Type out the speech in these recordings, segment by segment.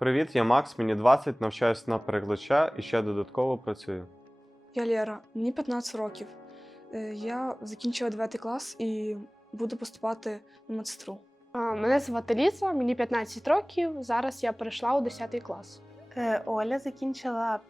Привіт, я Макс, мені 20, навчаюсь на перекладача і ще додатково працюю. Я Лєра, мені 15 років. Е, Я закінчила 9 клас і буду поступати на медсестру. Мене звати Ліза, мені 15 років. Зараз я перейшла у 10 клас. Е, Оля закінчила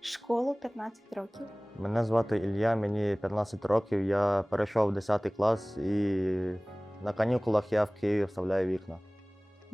школу 15 років. Мене звати Ілля, мені 15 років. Я перейшов в 10 клас і на канікулах я в Києві вставляю вікна.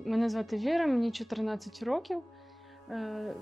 Мене звати Віра, мені 14 років. Е,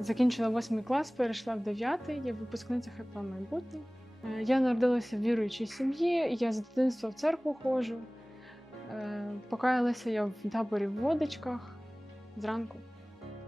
Закінчила 8 клас, перейшла в 9, я випускниця ХП майбутнє. Е, Я народилася в віруючій сім'ї, я з дитинства в церкву ходжу. Е, Покаялася я в таборі в водичках зранку.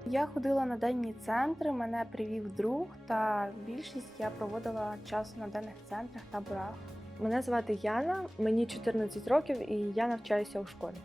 Я ходила на денні центри, мене привів друг, та більшість я проводила часу на денних центрах таборах. Мене звати Яна, мені 14 років і я навчаюся у школі.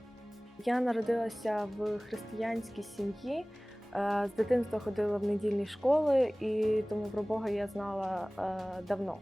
Я народилася в християнській сім'ї. е, З дитинства ходила в недільні школи, і тому про Бога я знала е, давно.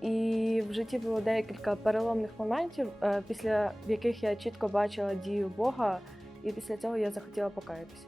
І в житті було декілька переломних моментів, е, після яких я чітко бачила дію Бога, і після цього я захотіла покаятися.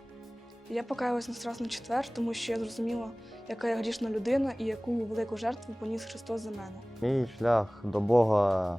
Я покаялась на страсний четвер, тому що я зрозуміла, яка я грішна людина і яку велику жертву поніс Христос за мене. Мій шлях до Бога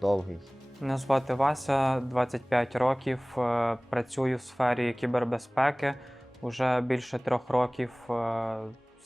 довгий. Мене звати Вася, 25 років. е, Працюю в сфері кібербезпеки. Уже більше трьох років е,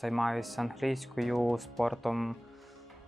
займаюся англійською, спортом,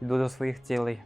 йду до своїх цілей.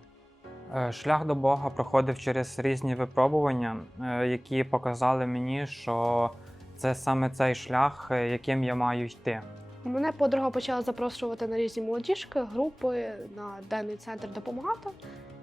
Е, Шлях до Бога проходив через різні випробування, які показали мені, що це саме цей шлях, яким я маю йти. Мене подруга почала запрошувати на різні молодіжки, групи, на денний центр допомагати.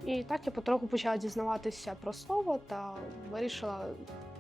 І так я потроху почала дізнаватися про слово та вирішила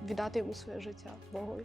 віддати йому своє життя Богові.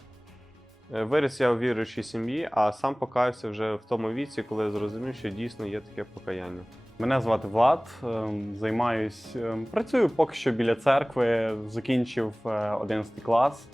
Е, Виріс я у віруючій сім'ї, а сам покаявся вже в тому віці, коли я зрозумів, що дійсно є таке покаяння. Мене звати Влад, ем, займаюсь, ем, працюю поки що біля церкви, закінчив е, 11 клас.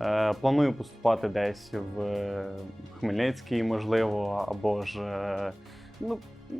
Е, Планую поступати десь в е, Хмельницький, можливо, або ж е, ну,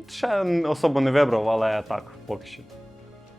ще особо не вибрав, але так, поки що.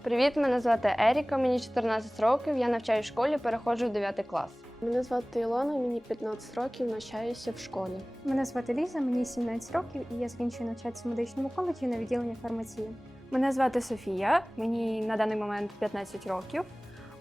Привіт, мене звати Еріка, мені 14 років. Я навчаю в школі, переходжу в 9 клас. Мене звати Ілона, мені 15 років, навчаюся в школі. Мене звати Ліза, мені 17 років, і я закінчую навчатися в медичному коледжі на відділенні фармації. Мене звати Софія, мені на даний момент 15 років.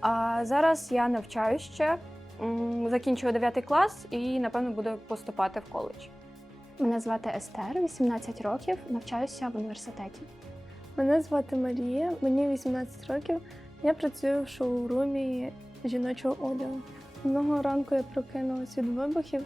А зараз я навчаю ще, закінчую 9 клас і напевно буду поступати в коледж. Мене звати Естер, 18 років, навчаюся в університеті. Мене звати Марія, мені 18 років. Я працюю в шоурумі жіночого одягу. Одного ранку я прокинулася від вибухів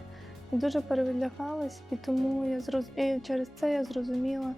і дуже перелякалась, і тому я зроз... і через це я зрозуміла,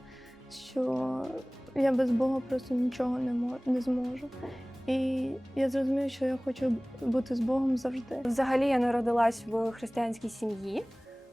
що я без Бога просто нічого не мо... не зможу. І я зрозуміла, що я хочу бути з Богом завжди. Взагалі я народилась в християнській сім'ї,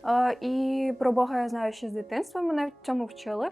е, і про Бога я знаю ще з дитинства, мене в цьому вчили.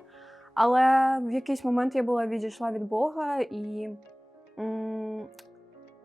Але в якийсь момент я була відійшла від Бога і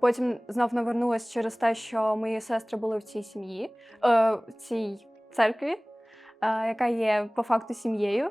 потім знов навернулася через те, що мої сестри були в цій сім'ї, е, в цій церкві, е, яка є по факту сім'єю.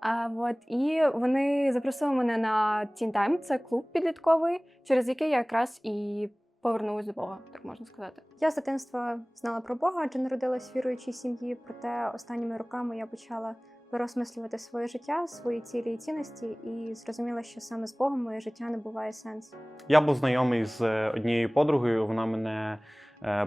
А, от, і вони запросили мене на Teen Time, це клуб підлітковий, через який я якраз і повернулася до Бога, так можна сказати. Я з дитинства знала про Бога, адже народилась в віруючій сім'ї, проте останніми роками я почала переосмислювати своє життя, свої цілі і цінності, і зрозуміла, що саме з Богом моє життя не буває сенсу. Я був знайомий з е, однією подругою, вона мене е,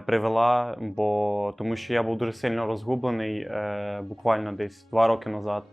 привела, бо тому що я був дуже сильно розгублений е, буквально десь два роки назад.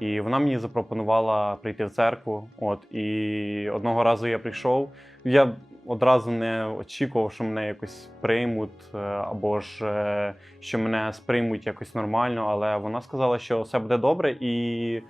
І вона мені запропонувала прийти в церкву. От і одного разу я прийшов. Я одразу не очікував, що мене якось приймуть, е, або ж е, що мене сприймуть якось нормально. Але вона сказала, що все буде добре, і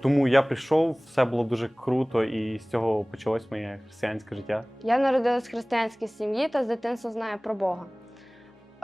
тому я прийшов, все було дуже круто, і з цього почалось моє християнське життя. Я народилась в християнській сім'ї та з дитинства знаю про Бога.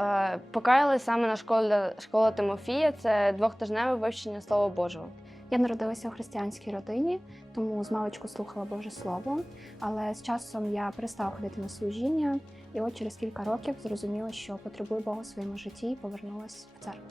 Е, Покаялась саме на школі школа Тимофія, це двохтижневе вивчення Слова Божого. Я народилася у християнській родині, тому з маличку слухала Боже Слово. Але з часом я перестала ходити на служіння, і от через кілька років зрозуміла, що потребую Бога у своєму житті і повернулася в церкву.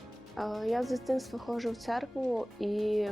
Е, Я з дитинства ходжу в церкву і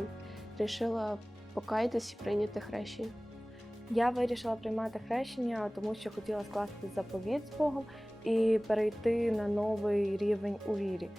вирішила покаятись і прийняти хрещення. Я вирішила приймати хрещення, тому що хотіла скласти заповіт з Богом і перейти на новий рівень у вірі.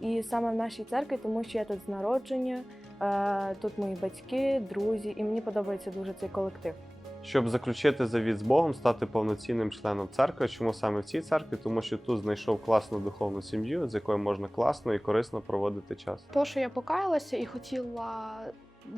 І саме в нашій церкві, тому що я тут з народження, е, тут мої батьки, друзі, і мені подобається дуже цей колектив. Щоб заключити завіт з Богом, стати повноцінним членом церкви. Чому саме в цій церкві? Тому що тут знайшов класну духовну сім'ю, з якою можна класно і корисно проводити час. То, що я покаялася і хотіла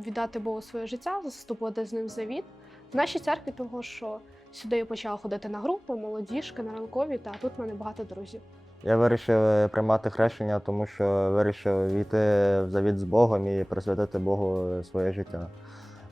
віддати Богу своє життя, вступити з ним завіт. В нашій церкві, того, що сюди я почала ходити на групи, молодіжки, на ранкові, та тут в мене багато друзів. Я вирішив е, приймати хрещення, тому що вирішив війти в завіт з Богом і присвятити Богу своє життя.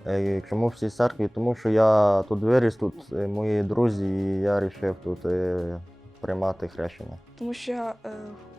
Е, Чому в цій церкві? Тому що я тут виріс, тут е, мої друзі, і я вирішив тут е, приймати хрещення. Тому що я е,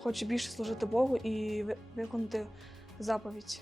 хочу більше служити Богу і виконати заповідь.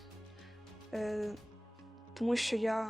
Е, тому що я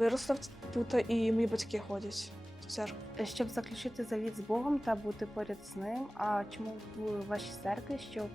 виросла тут, і мої батьки ходять в церкву. Щоб заключити завіт з Богом та бути поряд з ним. А чому в вашій церкві? Щоб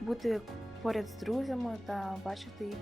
бути поряд з друзями та бачити їх.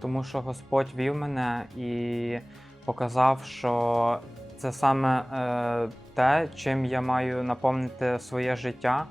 Тому що Господь вів мене і показав, що це саме е, те, чим я маю наповнити своє життя.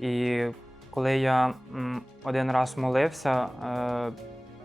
І коли я м, один раз молився е,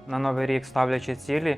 на Новий рік, ставлячи цілі,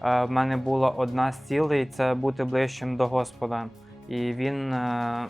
в мене була одна з цілей це бути ближчим до Господа. І він е,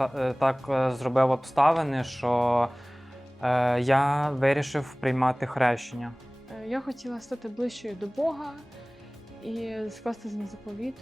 е, так е, зробив обставини, що е, я вирішив приймати хрещення. Е, Я хотіла стати ближчою до Бога і скласти з ним заповіт.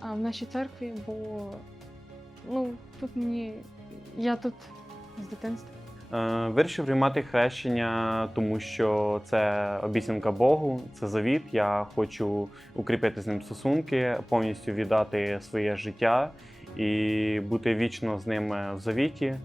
А в нашій церкві, бо ну, тут мені. Я тут з дитинства. Е, Вирішив приймати хрещення, тому що це обіцянка Богу, це завіт. Я хочу укріпити з ним стосунки, повністю віддати своє життя і бути вічно з ним в завіті.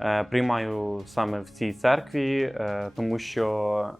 Е, Приймаю саме в цій церкві, е, тому що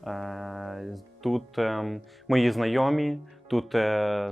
тут мої знайомі, тут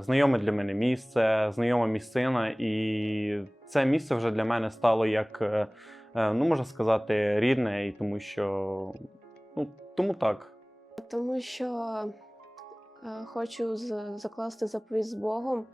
знайоме для мене місце, знайома місцина, і це місце вже для мене стало як. Е, ну, можна сказати, рідне, і тому що. Ну, тому так. Тому що е, хочу з- закласти заповідь з Богом,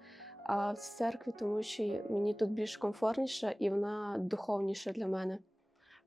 а в церкві, тому що мені тут більш комфортніше і вона духовніша для мене.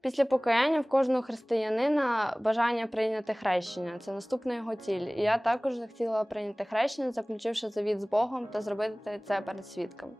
Після покаяння в кожного християнина бажання прийняти хрещення це наступна його ціль. І я також захотіла прийняти хрещення, заключивши завіт з Богом та зробити це перед свідками.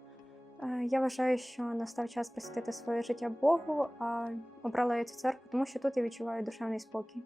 Е, Я вважаю, що настав час присвятити своє життя Богу, а обрала я цю церкву, тому що тут я відчуваю душевний спокій.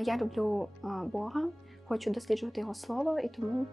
Я люблю Бога, хочу досліджувати Його слово і тому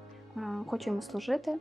хочу йому служити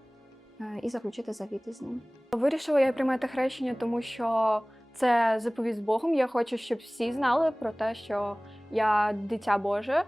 е, і заключити завіт із ним. Вирішила я приймати хрещення, тому що це заповідь з Богом. Я хочу, щоб всі знали про те, що я дитя Боже.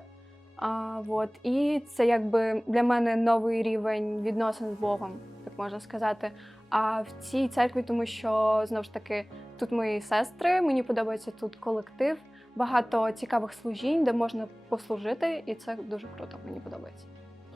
А, вот. І це якби для мене новий рівень відносин з Богом, так можна сказати. А в цій церкві, тому що знову ж таки тут мої сестри, мені подобається тут колектив, багато цікавих служінь, де можна послужити, і це дуже круто, мені подобається.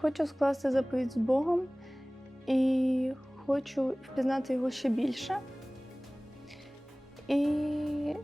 Хочу скласти заповідь з Богом і хочу впізнати його ще більше. І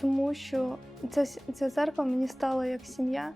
тому що ця, ця церква мені стала як сім'я,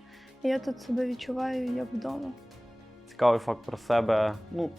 я тут себе відчуваю як вдома. Цікавий факт про себе. Ну,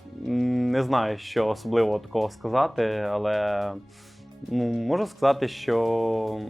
не знаю, що особливо такого сказати, але ну, можу сказати, що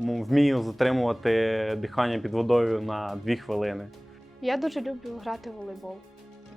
м, вмію затримувати дихання під водою на дві хвилини. Я дуже люблю грати в волейбол.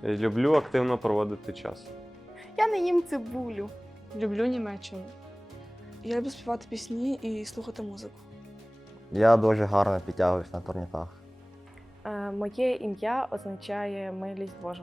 Люблю активно проводити час. Я не їм цибулю. Люблю Німеччину. Я люблю співати пісні і слухати музику. Я дуже гарно підтягуюсь на турніках. Е, Моє ім'я означає милість Божа.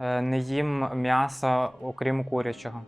Е, Не їм м'яса, окрім курячого.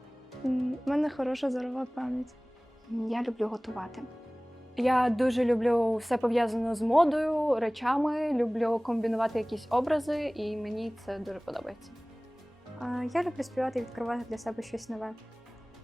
У мене хороша зорова пам'ять. Я люблю готувати. Я дуже люблю все пов'язане з модою, речами, люблю комбінувати якісь образи, і мені це дуже подобається. Я люблю співати і відкривати для себе щось нове.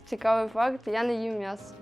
Цікавий факт: я не їм м'ясо.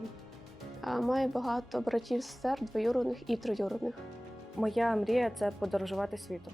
Маю багато братів, сестер, двоюродних і троюродних. Моя мрія це подорожувати світом.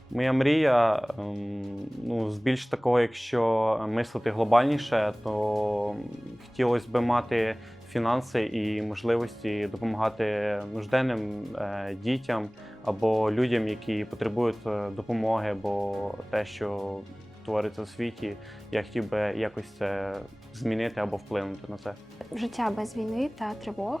Моя мрія, ем, ну, з більш такого, якщо мислити глобальніше, то хотілося б мати фінанси і можливості допомагати нужденним е, дітям або людям, які потребують е, допомоги, або те, що твориться у світі, я хотів би якось це змінити або вплинути на це. Життя без війни та тривог,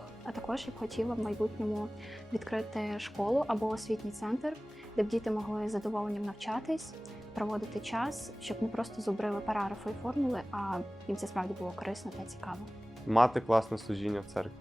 а також я б хотіла в майбутньому відкрити школу або освітній центр, де б діти могли з задоволенням навчатись, проводити час, щоб не просто зубрили параграфи і формули, а їм це справді було корисно та цікаво. Мати класне служіння в церкві.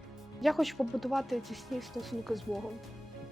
Я хочу побудувати тісні стосунки з Богом.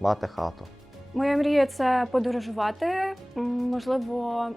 Мати хату. Моя мрія це подорожувати, можливо,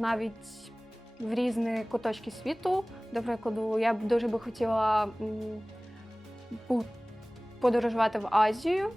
навіть в різні куточки світу. До прикладу, я б дуже би хотіла подорожувати в Азію,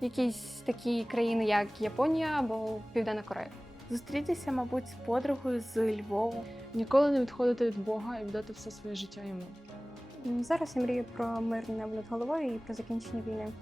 якісь такі країни, як Японія або Південна Корея. Зустрітися, мабуть, з подругою з Львову. Ніколи не відходити від Бога і віддати все своє життя йому. Зараз я мрію про мирне небо над головою і про закінчення війни.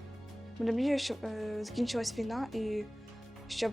Мрію, щоб е, закінчилась війна і щоб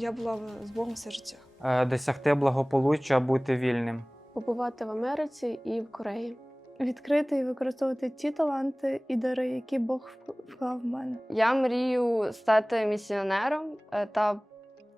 я була з Богом все життя. Е, Досягти благополуччя, бути вільним. Побувати в Америці і в Кореї. Відкрити і використовувати ті таланти і дари, які Бог вклав в мене. Я мрію стати місіонером е, та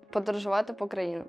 подорожувати по країнам.